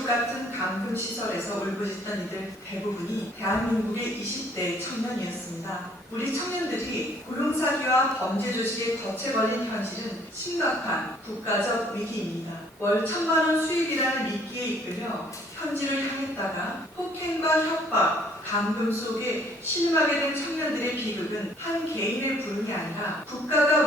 지옥 같은 감금 시설에서 울부짖던 이들 대부분이 대한민국의 20대 청년이었습니다. 우리 청년들이 고용사기와 범죄 조직에 걸린 현실은 심각한 국가적 위기입니다. 월 천만 원 수입이라는 미끼에 이끌려 현지를 향했다가 폭행과 협박, 감금 속에 실망하게 된 청년들의 비극은 한 개인의 불운이 아니라 국가가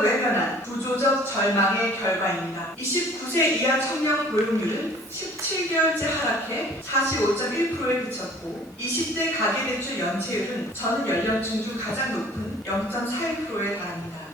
외면한 구조적 절망의 결과입니다. 29세 이하 청년 고용률은 17개월째 하락해 45.1%에 그쳤고 20대 가계대출 연체율은 전 연령층 중 가장 높은 0.41%에 달합니다.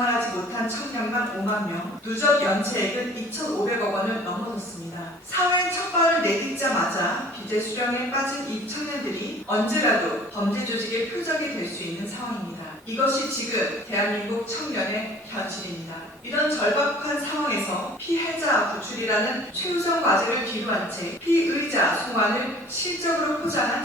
학자금 대출을 6개월 이상 상환하지 못한 청년만 5만 명, 누적 연체액은 2,500억 원을 넘어섰습니다. 사회 첫 발을 내딛자마자 빚의 수령에 빠진 이 청년들이 언제라도 범죄 조직의 표적이 될 수 있는 상황입니다. 이것이 지금 대한민국 청년의 현실입니다. 이런 절박한 상황에서 피해자 구출이라는 최우선 과제를 뒤로한 채 피의자 송환을 실적으로 포장한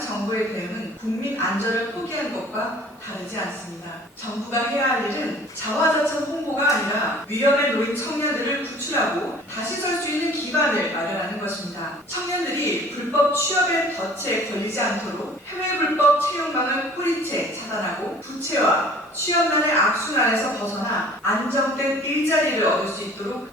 정부의 대응은 국민 안전을 포기한 것과 다르지 않습니다. 정부가 해야 할 일은 자화자찬 홍보가 아니라 위험에 놓인 청년들을 구출하고 다시 설 수 있는 기반을 마련하는 것입니다. 청년들이 불법 취업의 덫에 걸리지 않도록 해외 불법 채용망을 뿌리채 차단하고 부채와 취업난의 악순환에서 벗어나 안정된 일자리를 얻을 수 있도록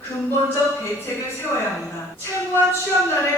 근본적 대책을 세워야 합니다. 채무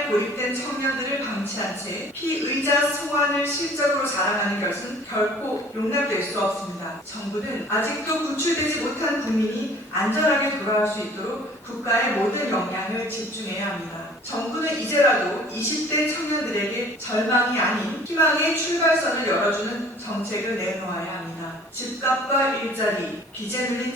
고립된 청년들을 방치한 채 피의자 소환을 실적으로 자랑하는 것은 결코 용납될 수 없습니다. 정부는 아직도 구출되지 못한 국민이 안전하게 돌아올 수 있도록 국가의 모든 역량을 집중해야 합니다. 정부는 이제라도 20대 청년들에게 절망이 아닌 희망의 출발선을 열어주는 정책을 내놓아야 합니다. 집값과 일자리, 빚에 눌린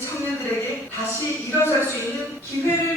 청년들에게 다시 일어설 수 있는 기회를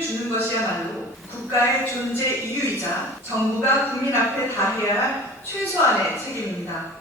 국가의 존재 이유이자 정부가 국민 앞에 다해야 할 최소한의 책임입니다.